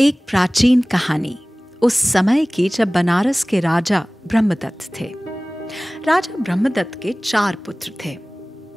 एक प्राचीन कहानी उस समय की जब बनारस के राजा ब्रह्मदत्त थे। राजा ब्रह्मदत्त के चार पुत्र थे।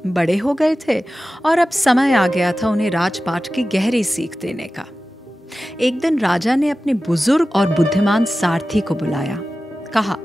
बड़े हो गए थे और अब समय आ गया था उन्हें राजपाट की गहरी सीख देने का। एक दिन राजा ने अपने बुज़ुर्ग और बुद्धिमान सारथी को बुलाया। कहा,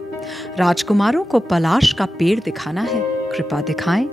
राजकुमारों को पलाश का पेड़ दिखाना है, कृपा दिखाएँ।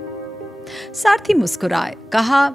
सारथी मुस्कुराए, कहा,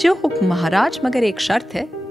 जो हुक्म महाराज, मगर एक शर्त है।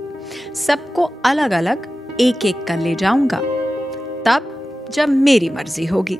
सबको अलग अलग एक एक कर ले जाऊँगा। तब जब मेरी मर्ज़ी होगी।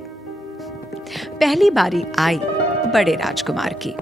पहली बारी आई बड़े राजकुमार की।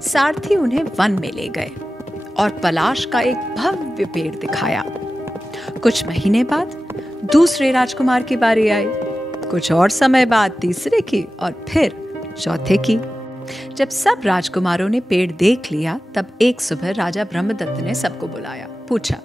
सारथी उन्हें वन में ले गए और पलाश का एक भव्य पेड़ दिखाया। कुछ महीने बाद दूसरे राजकुमार की बारी आई। कुछ और समय बाद तीसरे की और फिर चौथे की। जब सब राजकुमारों ने पेड़ देख लिया, तब एक सुबह राजा ब्रह्मदत्त ने सबको बुलाया। पूछा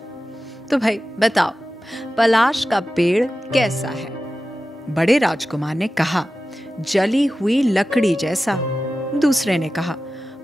तो भाई बताओ, पलाश का पेड़ कैसा है? बड़े राजकुमार ने कहा, जली हुई लकड़ी जैसा। दूसरे ने कहा,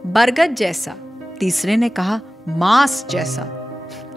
बरगद जैसा। तीसरे ने कहा, मांस जैसा।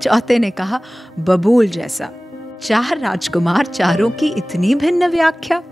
चौथे ने कहा, बबूल जैसा। चार राजकुमार चारों की इतनी भिन्न व्याख्या,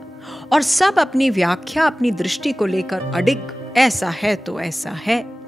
और सब अपनी व्याख्या, अपनी दृष्टि को लेकर अडिग, ऐसा है तो ऐसा है।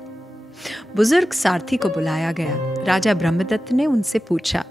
बुज़ुर्ग सारथी को बुलाया गया। राजा ब्रह्मदत्त ने उनसे पूछा,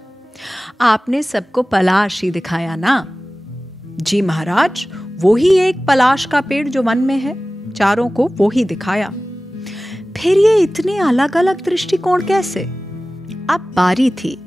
आपने सबको पलाश ही दिखाया ना? जी महाराज, वो ही एक पलाश का पेड़ जो वन में है, चारों को वो ही दिखाया। फिर ये इतने अलग अलग दृष्टिकोण कैसे? अब बारी थी,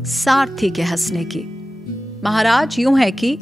सारथी के हंसने की। महाराज, यूँ है कि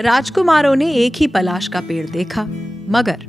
राजकुमारों ने एक ही पलाश का पेड़ देखा, मगर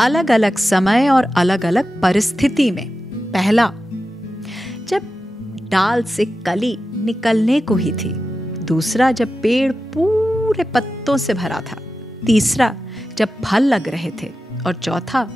अलग अलग समय और अलग अलग परिस्थिति में पहला, जब डाल से कली निकलने को ही थी। दूसरा, जब पेड़ पूरे पत्तों से भरा था। तीसरा, जब फल लग रहे थे। और चौथा,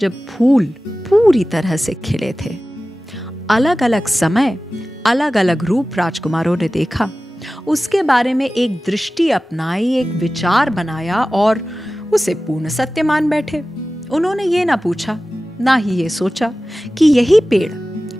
जब फूल पूरी तरह से खिले थे। अलग अलग समय अलग अलग रूप राजकुमारों ने देखा। उसके बारे में एक दृष्टि अपनाई, एक विचार बनाया और उसे पूर्ण सत्य मान बैठे। उन्होंने ये ना पूछा ना ही ये सोचा कि यही पेड़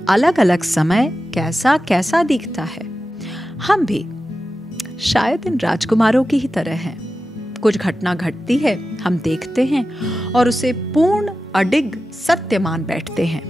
अलग अलग समय कैसा कैसा दिखता है। हम भी शायद इन राजकुमारों की ही तरह हैं। कुछ घटना घटती है, हम देखते हैं और उसे पूर्ण अडिग सत्य मान बैठते हैं।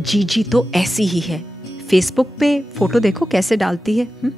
जी जी तो ऐसी ही है। फेसबुक पे फ़ोटो देखो कैसे डालती है हुँ?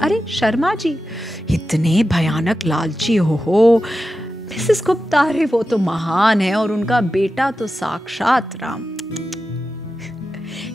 अरे शर्मा जी, इतने भयानक लालची हो हो मिसेस गुप्ता, अरे वो तो महान है और उनका बेटा तो साक्षात राम।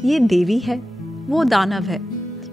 ये देवी है, वो दानव है,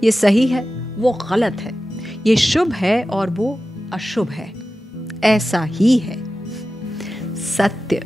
ये सही है, वो गलत है, ये शुभ है और वो अशुभ है, ऐसा ही है। सत्य,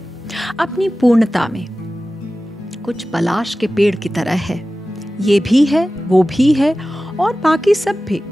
अपनी पूर्णता में, कुछ पलाश के पेड़ की तरह है, ये भी है, वो भी है और बाकी सब भी।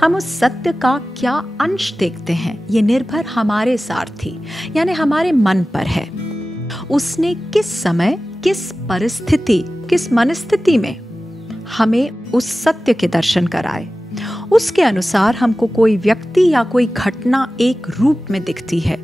हम उस सत्य का क्या अंश देखते हैं? ये निर्भर हमारे सारथी, यानी हमारे मन पर है। उसने किस समय, किस परिस्थिति, किस मनस्थिति में हमें उस सत्य के दर्शन कराए? उसके अनुसार हमको कोई व्यक्ति या कोई घटना एक रूप में दिखती है।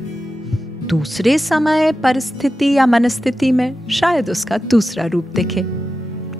दूसरे समय, परिस्थिति या मनस्थिति में शायद उसका दूसरा रूप दिखे।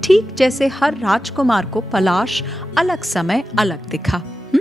ठीक जैसे हर राजकुमार को पलाश अलग समय अलग दिखा हुँ?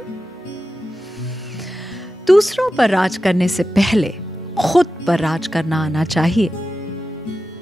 दूसरों पर राज करने से पहले खुद पर राज करना आना चाहिए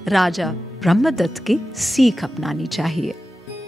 राजा ब्रह्मदत्त की सीख अपनानी चाहिए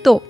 तो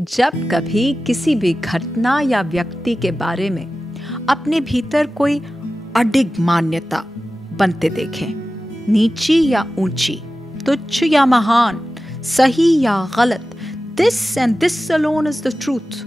जब कभी किसी भी घटना या व्यक्ति के बारे में अपने भीतर कोई अडिग मान्यता बनते देखें, नीची या ऊँची, तुच्छ या महान सही या गलत this and this alone is the truth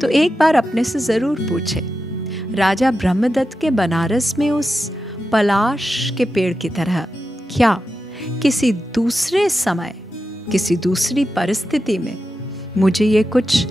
तो एक बार अपने से ज़रूर पूछे, राजा ब्रह्मदत्त के बनारस में उस पलाश के पेड़ की तरह, क्या किसी दूसरे समय, किसी दूसरी परिस्थिति में मुझे ये कुछ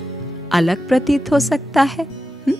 अलग प्रतीत हो सकता है? हुँ?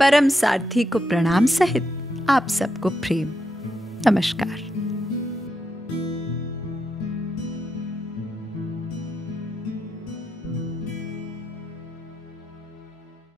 परम सारथी को प्रणाम सहित आप सबको प्रेम। नमस्कार।